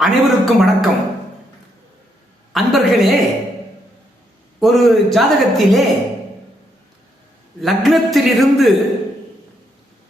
அனைவருக்கும் வணக்கம். அன்பர்களே ஒரு ஜாதகத்திலே லக்னத்திலிருந்து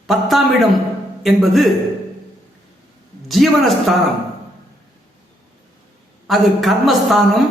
பத்தாம் இடம் என்பது ஜீவனஸ்தானம். அது கர்மஸ்தானம்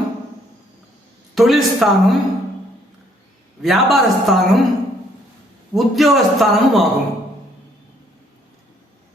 தொழில் ஸ்தானம் வியாபாரஸ்தானம் உத்தியோகஸ்தானமும் ஆகும்.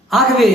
ஆகவே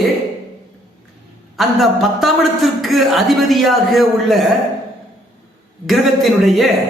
அந்த பத்தாம் இடத்திற்கு அதிபதியாக உள்ள கிரகத்தினுடைய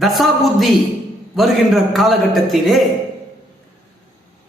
தசாபுத்தி வருகின்ற காலகட்டத்திலே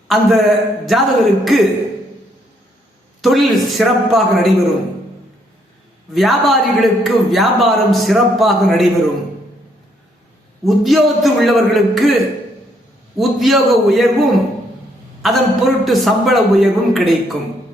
அந்த ஜாதகருக்கு தொழில் சிறப்பாக நடைபெறும். வியாபாரிகளுக்கு வியாபாரம் சிறப்பாக நடைபெறும். உத்தியோகத்தில் உள்ளவர்களுக்கு உத்தியோக உயர்வும் அதன் பொருட்டு சம்பள உயர்வும் கிடைக்கும்.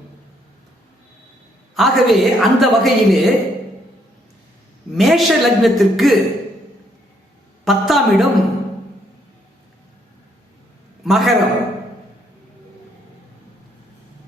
ஆகவே அந்த வகையிலே மேஷ லக்னத்திற்கு பத்தாம் இடம் மகரம்.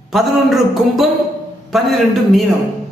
பதினொன்று கும்பம் பன்னிரண்டு மீனம்.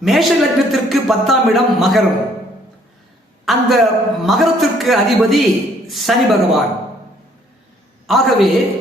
மேஷ லக்னத்திற்கு பத்தாம் இடம் மகரம். அந்த மகரத்திற்கு அதிபதி சனி பகவான். ஆகவே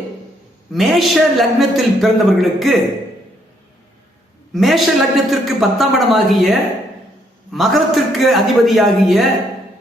மேஷ லக்னத்தில் பிறந்தவர்களுக்கு மேஷ லக்னத்திற்கு பத்தாம் இடமாகிய மகரத்திற்கு அதிபதியாகிய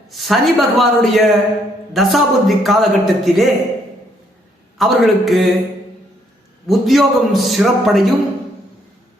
சனி பகவானுடைய தசாபுத்தி காலகட்டத்திலே அவர்களுக்கு உத்தியோகம் சிறப்படையும்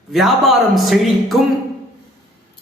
வியாபாரம் செழிக்கும்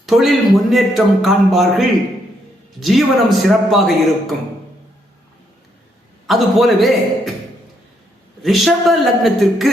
தொழில் முன்னேற்றம் காண்பார்கள் ஜீவனம் சிறப்பாக இருக்கும். அதுபோலவே ரிஷப லக்னத்திற்கு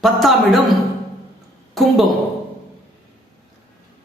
பத்தாம் இடம் கும்பம்.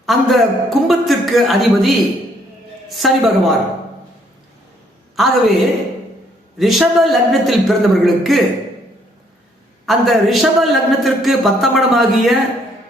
அந்த கும்பத்திற்கு அதிபதி சனி பகவான். ஆகவே ரிஷப லக்னத்தில் பிறந்தவர்களுக்கு அந்த ரிஷப லக்னத்திற்கு பத்தாம் இடமாகிய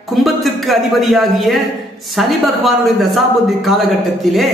கும்பத்திற்கு அதிபதியாகிய சனி பகவானுடைய தசாபுத்தி காலகட்டத்திலே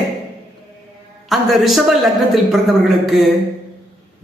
அந்த ரிஷப லக்னத்தில் பிறந்தவர்களுக்கு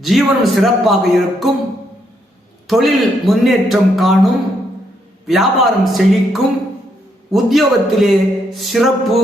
ஜீவனம் சிறப்பாக இருக்கும். தொழில் முன்னேற்றம் காணும். வியாபாரம் செழிக்கும் உத்தியோகத்திலே சிறப்பு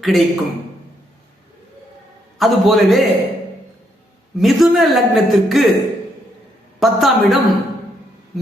கிடைக்கும். அதுபோலவே மிதுன லக்னத்திற்கு பத்தாம் இடம்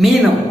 மீனம்.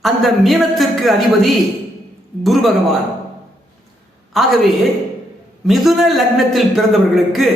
அந்த மீனத்திற்கு அதிபதி குரு பகவான். ஆகவே மிதுன லக்னத்தில் பிறந்தவர்களுக்கு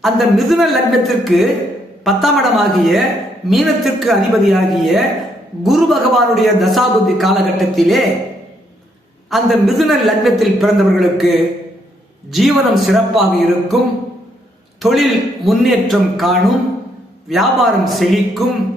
அந்த மிதுன லக்னத்திற்கு பத்தாம் இடமாகிய மீனத்திற்கு அதிபதியாகிய குரு பகவானுடைய தசாபுத்தி காலகட்டத்திலே அந்த மிதுன லக்னத்தில் பிறந்தவர்களுக்கு ஜீவனம் சிறப்பாக இருக்கும் தொழில் முன்னேற்றம் காணும் வியாபாரம் செழிக்கும்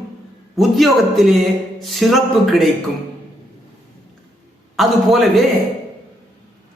உத்தியோகத்திலே சிறப்பு கிடைக்கும். அதுபோலவே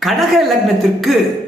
கடக லக்னத்திற்கு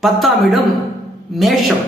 பத்தாம் இடம் மேஷம்.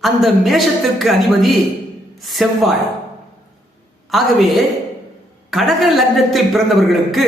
அந்த மேஷத்திற்கு அதிபதி செவ்வாய். ஆகவே கடக லக்னத்தில் பிறந்தவர்களுக்கு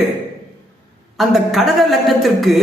அந்த கடக லக்னத்திற்கு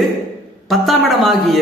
பத்தாம் இடமாகிய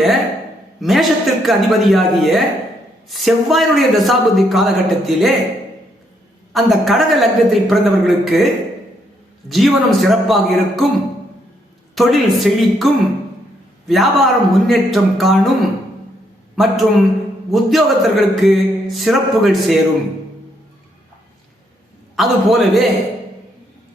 மேஷத்திற்கு அதிபதியாகிய செவ்வாயினுடைய தசாபதி காலகட்டத்திலே அந்த கடக லக்னத்தில் பிறந்தவர்களுக்கு ஜீவனம் சிறப்பாக இருக்கும் தொழில் செழிக்கும் வியாபாரம் முன்னேற்றம் காணும் மற்றும் உத்தியோகத்தர்களுக்கு சிறப்புகள் சேரும். அதுபோலவே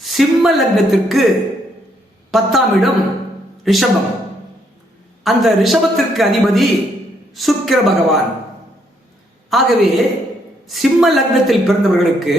சிம்ம லக்னத்திற்கு பத்தாம் இடம் ரிஷபம். அந்த ரிஷபத்திற்கு அதிபதி சுக்கிர பகவான். ஆகவே சிம்ம லக்னத்தில் பிறந்தவர்களுக்கு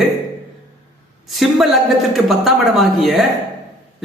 சிம்ம லக்னத்திற்கு பத்தாம் இடமாகிய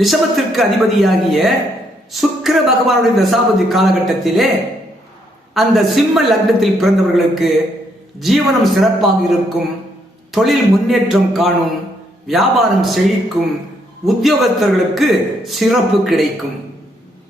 ரிஷபத்திற்கு அதிபதியாகிய சுக்கிர பகவானுடைய தசாபதி காலகட்டத்திலே அந்த சிம்ம லக்னத்தில் பிறந்தவர்களுக்கு ஜீவனம் சிறப்பாக இருக்கும் தொழில் முன்னேற்றம் காணும் வியாபாரம் செழிக்கும் உத்தியோகத்தர்களுக்கு சிறப்பு கிடைக்கும்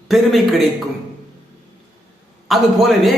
பெருமை கிடைக்கும். அதுபோலவே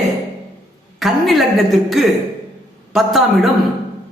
கன்னி லக்னத்திற்கு பத்தாம் இடம்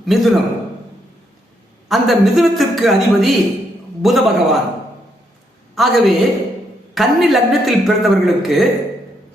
மிதுனம். அந்த மிதுனத்திற்கு அதிபதி புத பகவான். ஆகவே கன்னி லக்னத்தில் பிறந்தவர்களுக்கு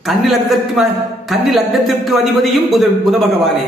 கன்னி லக்னத்திற்கு கன்னி லக்னத்திற்கு அதிபதியும் புத புத பகவானே.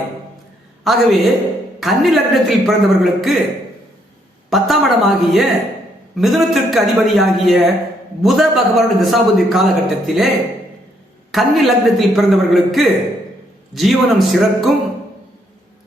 ஆகவே கன்னி லக்னத்தில் பிறந்தவர்களுக்கு பத்தாம் இடமாகிய மிதுனத்திற்கு அதிபதியாகிய புத பகவானுடைய தசாபதி காலகட்டத்திலே கன்னி லக்னத்தில் பிறந்தவர்களுக்கு ஜீவனம் சிறக்கும்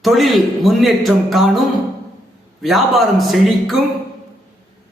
தொழில் முன்னேற்றம் காணும் வியாபாரம் செழிக்கும்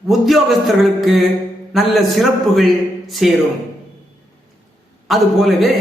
உத்தியோகஸ்தர்களுக்கு நல்ல சிறப்புகள் சேரும். அதுபோலவே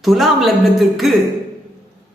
துலாம் லக்னத்திற்கு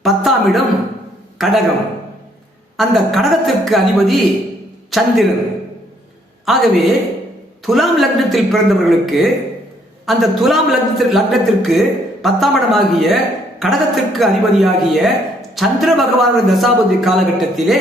பத்தாம் இடம் கடகம். அந்த கடகத்திற்கு அதிபதி சந்திரன். ஆகவே துலாம் லக்னத்தில் பிறந்தவர்களுக்கு அந்த துலாம் லக்னத்தில் லக்னத்திற்கு பத்தாம் இடமாகிய கடகத்திற்கு அதிபதியாகிய சந்திர பகவானுடைய தசாபதி காலகட்டத்திலே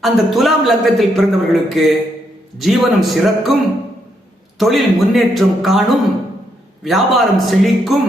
அந்த துலாம் லக்னத்தில் பிறந்தவர்களுக்கு ஜீவனம் சிறக்கும் தொழில் முன்னேற்றம் காணும் வியாபாரம் செழிக்கும்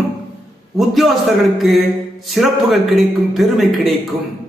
உத்தியோகஸ்தர்களுக்கு சிறப்புகள் கிடைக்கும் பெருமை கிடைக்கும்.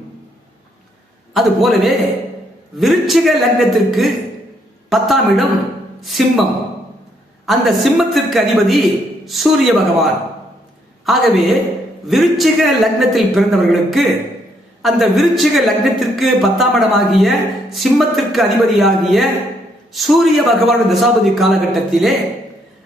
அதுபோலவே விருச்சிக லக்னத்திற்கு பத்தாம் இடம் சிம்மம். அந்த சிம்மத்திற்கு அதிபதி சூரிய பகவான். ஆகவே விருச்சிக லக்னத்தில் பிறந்தவர்களுக்கு அந்த விருச்சிக லக்னத்திற்கு பத்தாம் இடமாகிய சிம்மத்திற்கு அதிபதியாகிய சூரிய பகவான் தசாபதி காலகட்டத்திலே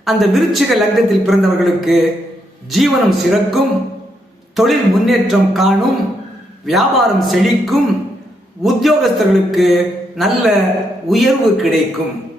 அந்த விருச்சிக லக்னத்தில் பிறந்தவர்களுக்கு ஜீவனம் சிறக்கும் தொழில் முன்னேற்றம் காணும் வியாபாரம் செழிக்கும் உத்தியோகஸ்தர்களுக்கு நல்ல உயர்வு கிடைக்கும்.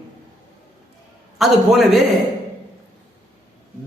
அது போலவே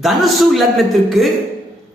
தனுசு லக்னத்திற்கு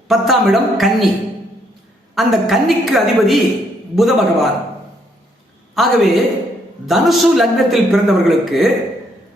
பத்தாம் இடம் கன்னி. அந்த கன்னிக்கு அதிபதி புத பகவான். ஆகவே தனுசு லக்னத்தில் பிறந்தவர்களுக்கு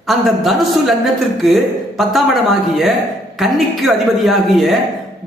அந்த தனுசு லக்னத்திற்கு பத்தாம் இடமாகிய கன்னிக்கு அதிபதியாகிய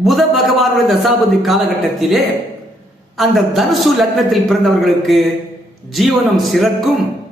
புத பகவானுடைய தசாபதி காலகட்டத்திலே அந்த தனுசு லக்னத்தில் பிறந்தவர்களுக்கு ஜீவனம் சிறக்கும்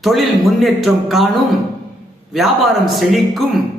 தொழில் முன்னேற்றம் காணும் வியாபாரம் செழிக்கும்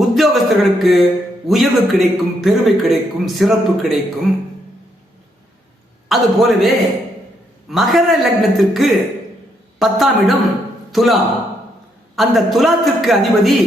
உத்தியோகஸ்தர்களுக்கு உயர்வு கிடைக்கும் பெருமை கிடைக்கும் சிறப்பு கிடைக்கும். அது போலவே மகர லக்னத்திற்கு பத்தாம் இடம் துலா. அந்த துலாத்திற்கு அதிபதி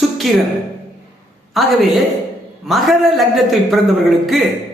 சுக்கிரன். ஆகவே மகர லக்னத்தில் பிறந்தவர்களுக்கு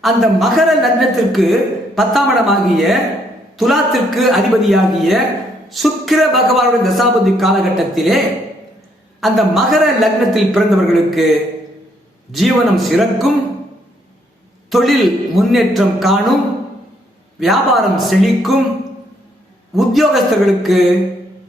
அந்த மகர லக்னத்திற்கு பத்தாம் இடமாகிய துலாத்திற்கு அதிபதியாகிய சுக்கிர பகவானுடைய தசாபதி காலகட்டத்திலே அந்த மகர லக்னத்தில் பிறந்தவர்களுக்கு ஜீவனம் சிறக்கும் தொழில் முன்னேற்றம் காணும் வியாபாரம் செழிக்கும் உத்தியோகஸ்தர்களுக்கு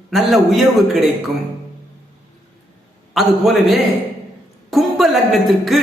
நல்ல உயர்வு கிடைக்கும். அது போலவே கும்ப லக்னத்திற்கு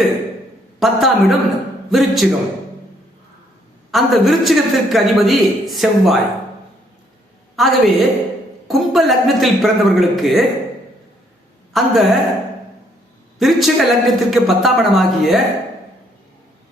பத்தாம் இடம் விருச்சிகம். அந்த விருச்சிகத்திற்கு அதிபதி செவ்வாய். ஆகவே கும்ப லக்னத்தில் பிறந்தவர்களுக்கு அந்த விருச்சிக லக்னத்திற்கு பத்தாம் இடமாகிய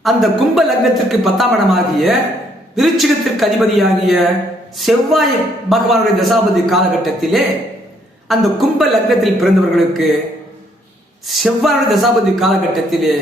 அந்த கும்ப லக்னத்திற்கு பத்தாம் இடமாகிய விருச்சிகத்திற்கு அதிபதியாகிய செவ்வாய் பகவானுடைய தசாபதி காலகட்டத்திலே அந்த கும்ப லக்னத்தில் பிறந்தவர்களுக்கு செவ்வாயுடைய தசாபதி காலகட்டத்திலே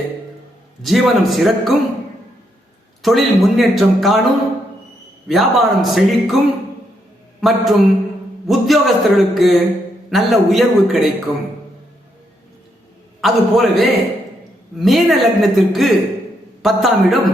ஜீவனம் சிறக்கும். தொழில் முன்னேற்றம் காணும் வியாபாரம் செழிக்கும் மற்றும் உத்தியோகஸ்தர்களுக்கு நல்ல உயர்வு கிடைக்கும். அது போலவே மீன லக்னத்திற்கு பத்தாம் இடம்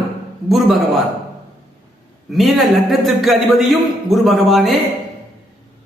குரு பகவான். மீன லக்னத்திற்கு அதிபதியும் குரு பகவானே.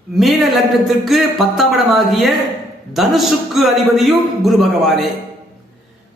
மீன லக்னத்திற்கு பத்தாம் இடமாகிய தனுசுக்கு அதிபதியும் குரு பகவானே.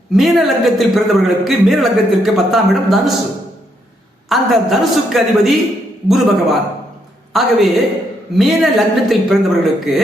மீன லக்னத்தில் பிறந்தவர்களுக்கு மீன லக்னத்திற்கு பத்தாம் இடம் தனுசு. அந்த தனுசுக்கு அதிபதி குரு பகவான். ஆகவே மீன லக்னத்தில் பிறந்தவர்களுக்கு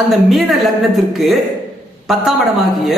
அந்த மீன லக்னத்திற்கு பத்தாம் இடமாகிய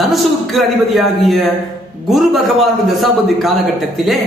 தனுசுக்கு அதிபதியாகிய குரு பகவான் தசாபதி காலகட்டத்திலே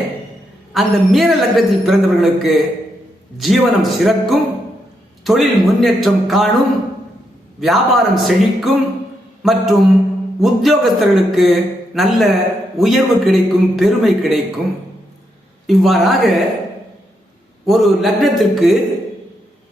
அந்த மீன லக்னத்தில் பிறந்தவர்களுக்கு ஜீவனம் சிறக்கும் தொழில் முன்னேற்றம் காணும் வியாபாரம் செழிக்கும் மற்றும் உத்தியோகஸ்தர்களுக்கு நல்ல உயர்வு கிடைக்கும் பெருமை கிடைக்கும். இவ்வாறாக ஒரு லக்னத்திற்கு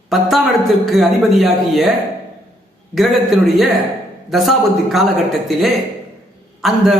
பத்தாம் இடத்திற்கு அதிபதியாகிய கிரகத்தினுடைய தசாபதி காலகட்டத்திலே அந்த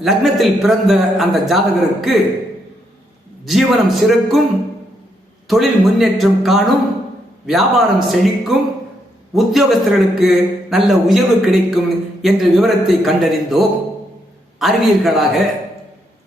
லக்னத்தில் பிறந்த அந்த ஜாதகருக்கு ஜீவனம் சிறக்கும் தொழில் முன்னேற்றம் காணும் வியாபாரம் செழிக்கும் உத்தியோகஸ்தர்களுக்கு நல்ல உயர்வு கிடைக்கும் என்ற விவரத்தை கண்டறிந்தோம். அறிவியல்களாக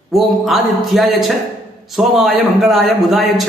ஓம் ஆதித்யாயச்ச சோமாய மங்களாய புதாயச்ச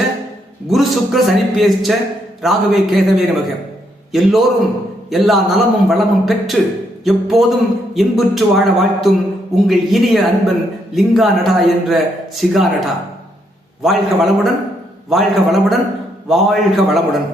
குரு சுக்ர சனிப்பேச்ச ராகவே கேதவே நமக. எல்லோரும் எல்லா நலமும் வளமும் பெற்று எப்போதும் இன்புற்று வாழ வாழ்த்தும் உங்கள் இனிய அன்பன் லிங்கா நடா என்ற சிகா நடா. வாழ்க வளமுடன் வாழ்க வளமுடன் வாழ்க வளமுடன்.